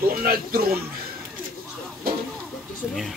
Donald Trump. Yeah.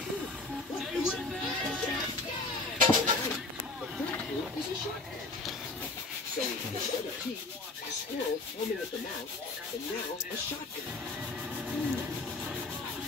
Squirrel foaming at the mouth, and now a shotgun.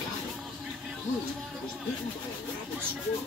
Got it. Blue was bitten by a rabid squirrel,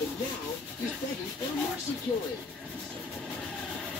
and now he's begging for a mercy killing.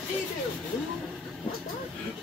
Hey there, Blue!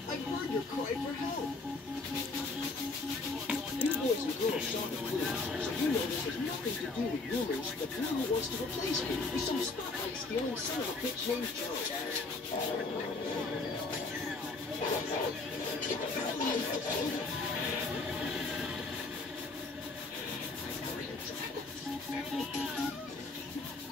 This has nothing to do with rumors that Blue wants to replace me with some spotlight stealing son of a bitch named Joe.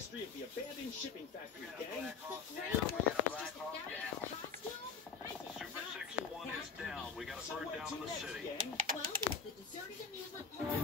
Mystery of the abandoned shipping factory, gang. Super 61 is down. We got a So bird where down to in the next, city. gang? Well, there's the deserted amusement park, the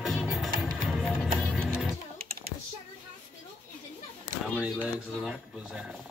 abandoned hotel, a shuttered hospital, and another. How many legs does an octopus have?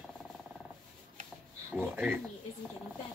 Well, eight. Isn't getting better, is it? Where's